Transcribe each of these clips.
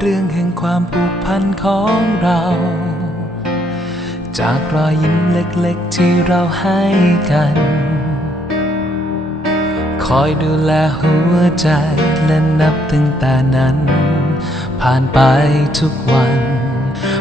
เรื่องแห่งความผูกพันของเรา จากรอยยิ้มเล็กๆที่เราให้กัน คอยดูแลหัวใจและนับตั้งแต่นั้น ผ่านไปทุกวัน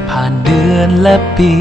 ผ่านเดือนและปี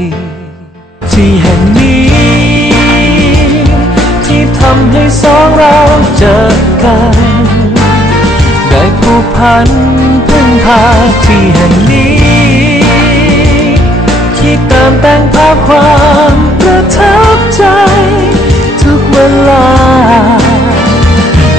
ที่แห่งนี้ ที่ทำให้สองเราเจอกัน ได้ผูกพัน พึ่งพที่แห่งนี้ ที่เติมแต่งภาพความประทับใจ ทุกเวลา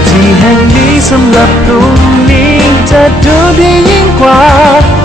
ที่แห่งนี้สำหรับพรุ่งนี้จะดูดียิ่งกว่า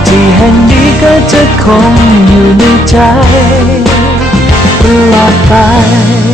ที่แห่งนี้ก็จะคงอยู่ในใจตลอดไป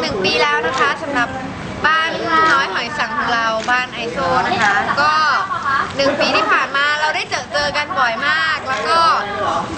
หนึ่งปีแล้วนะคะสำหรับบ้านน้อยหอยสังของเราบ้านไอโซนะคะ ก็หนึ่งปีที่ผ่านมาเราได้เจอเจอกันบ่อยมาก แล้วก็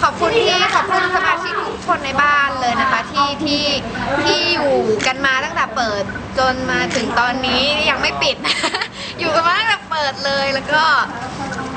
ขอบคุณที่ขอบคุณสมาชิกทุกคนในบ้านเลยนะคะที่ที่ที่อยู่กันมาตั้งแต่เปิดจนมาถึงตอนนี้ยังไม่ปิด อยู่กันมาตั้งแต่เปิดเลยแล้วก็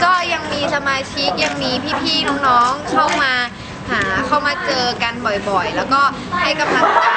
ก็ยังมีสมาชิกยังมีพี่ๆน้องๆเข้ามาหาเข้ามาเจอกันบ่อยๆ แล้วก็ให้กำลังใจ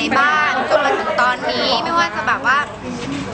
ในบ้านจนมาถึงตอนนี้ไม่ว่าจะแบบว่า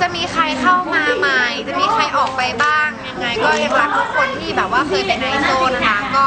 จะมีใครเข้ามาใหม่ จะมีใครออกไปบ้างยังไง ก็ยังรักทุกคนที่แบบว่าเคยเป็นไอโซนะคะก็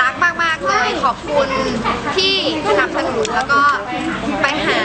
รักมากๆเลยขอบคุณที่สนับสนุนแล้วก็ไปหา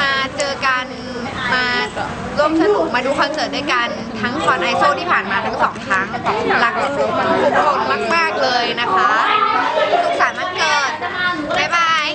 มาเจอกันมาร่วมสนุกมาดูคอนเสิร์ตด้วยกันทั้งคอนไอโซที่ผ่านมาทั้งสองครั้งรักทุกคนมากๆเลยนะคะสุขสันต์วันเกิดบ๊ายบาย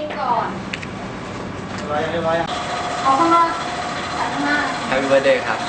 แฮปปี้เบิร์ดเดย์ครับ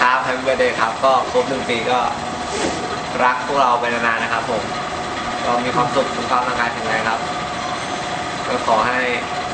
ครับแฮปปี้เบิร์ดเดย์ครับ ก็ครบหนึ่งปีก็รักพวกเราไปนานๆนะครับผมก็มีความสุขสุขภาพร่างกายแข็งแรงครับ ก็ขอให้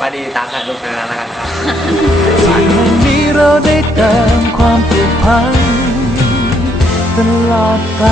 ป้าดีตามถ่ายรูปนานๆแล้วกันครับที่แห่งนี้เราได้เติมความผูกพันตลอดไป